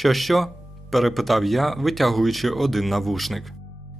Що що? перепитав я, витягуючи один навушник.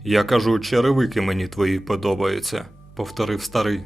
Я кажу, черевики мені твої подобаються, повторив старий.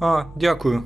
А, дякую.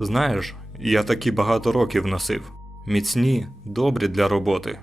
Знаєш, я такі багато років носив. Міцні, добрі для роботи.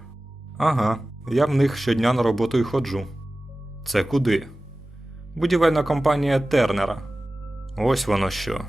Ага, я в них щодня на роботу й ходжу. Це куди? Будівельна компанія Тернера. Ось воно що.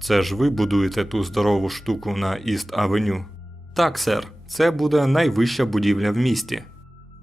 Це ж ви будуєте ту здорову штуку на Іст Авеню. Так, сер, це буде найвища будівля в місті.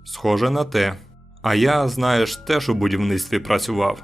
Схоже на те. А я, знаєш, теж у будівництві працював,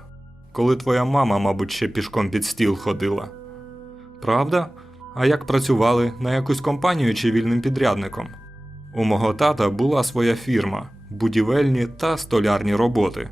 коли твоя мама, мабуть, ще пішком під стіл ходила. Правда? А як працювали на якусь компанію чи вільним підрядником? У мого тата була своя фірма, будівельні та столярні роботи.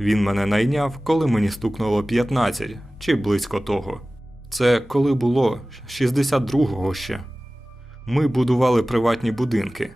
Він мене найняв, коли мені стукнуло 15 чи близько того. Це коли було 62-го ще. Ми будували приватні будинки.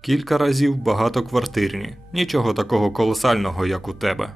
Кілька разів багатоквартирні, нічого такого колосального, як у тебе.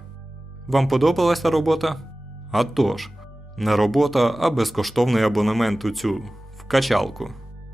Вам подобалася робота? А тож, не робота, а безкоштовний абонемент у цю в качалку.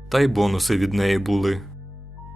Та й бонуси від неї були.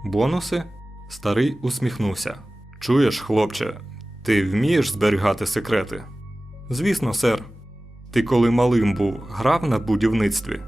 Бонуси? Старий усміхнувся. Чуєш, хлопче, ти вмієш зберігати секрети? Звісно, сер. Ти коли малим був, грав на будівництві?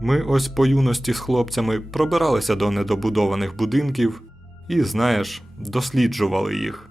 Ми ось по юності з хлопцями пробиралися до недобудованих будинків і, знаєш, досліджували їх.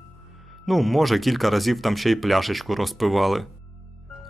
Ну, може, кілька разів там ще й пляшечку розпивали.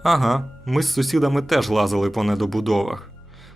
Ага, ми з сусідами теж лазили по недобудовах.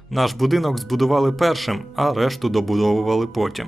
Наш будинок збудували першим, а решту добудовували потім.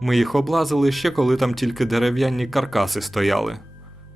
Ми їх облазили ще коли там тільки дерев'яні каркаси стояли.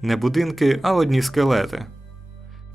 Не будинки, а одні скелети.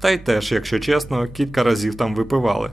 Та й теж, якщо чесно, кілька разів там випивали.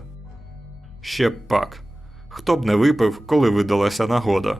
Ще б пак. Хто б не випив, коли видалася нагода.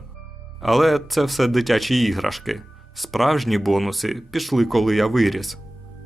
Але це все дитячі іграшки. Справжні бонуси пішли, коли я виріс.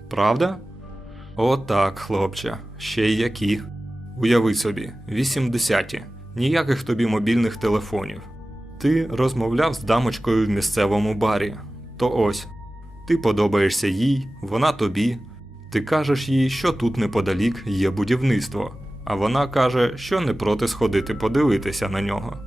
Правда? Отак, хлопче, ще й які. Уяви собі, 80-ті, ніяких тобі мобільних телефонів. Ти розмовляв з дамочкою в місцевому барі. То ось, ти подобаєшся їй, вона тобі. Ти кажеш їй, що тут неподалік є будівництво, а вона каже, що не проти сходити подивитися на нього.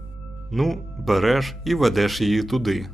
Ну, береш і ведеш її туди.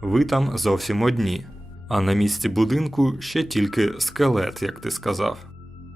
Ви там зовсім одні, а на місці будинку ще тільки скелет, як ти сказав.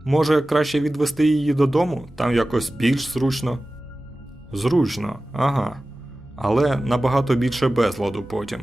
Може, краще відвести її додому, там якось більш зручно? Зручно, ага. Але набагато більше безладу потім.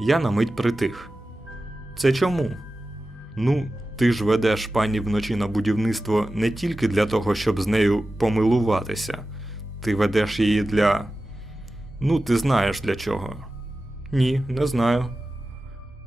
Я на мить притих. Це чому? Ну, ти ж ведеш пані вночі на будівництво не тільки для того, щоб з нею помилуватися. Ти ведеш її для. Ну, ти знаєш для чого. Ні, не знаю.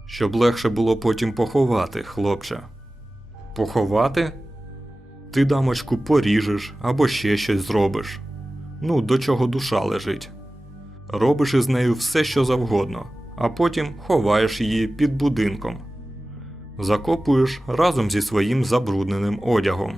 Щоб легше було потім поховати, хлопче. Поховати? Ти дамочку поріжеш або ще щось зробиш. Ну, до чого душа лежить. Робиш із нею все, що завгодно, а потім ховаєш її під будинком. Закопуєш разом зі своїм забрудненим одягом.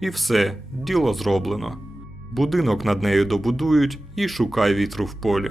І все, діло зроблено. Будинок над нею добудують і шукай вітру в полі.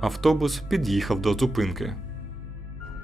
Автобус під'їхав до зупинки.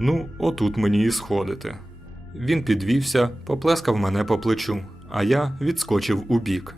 Ну, отут мені і сходити. Він підвівся, поплескав мене по плечу, а я відскочив у бік.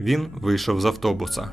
Він вийшов з автобуса.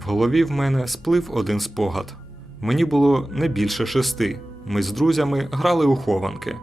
В голові в мене сплив один спогад. Мені було не більше шести. Ми з друзями грали у хованки.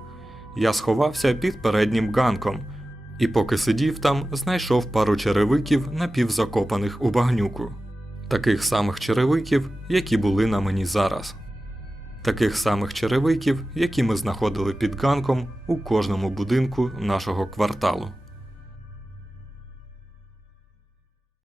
Я сховався під переднім ганком, і поки сидів там, знайшов пару черевиків напівзакопаних у багнюку. Таких самих черевиків, які були на мені зараз. Таких самих черевиків, які ми знаходили під ганком у кожному будинку нашого кварталу.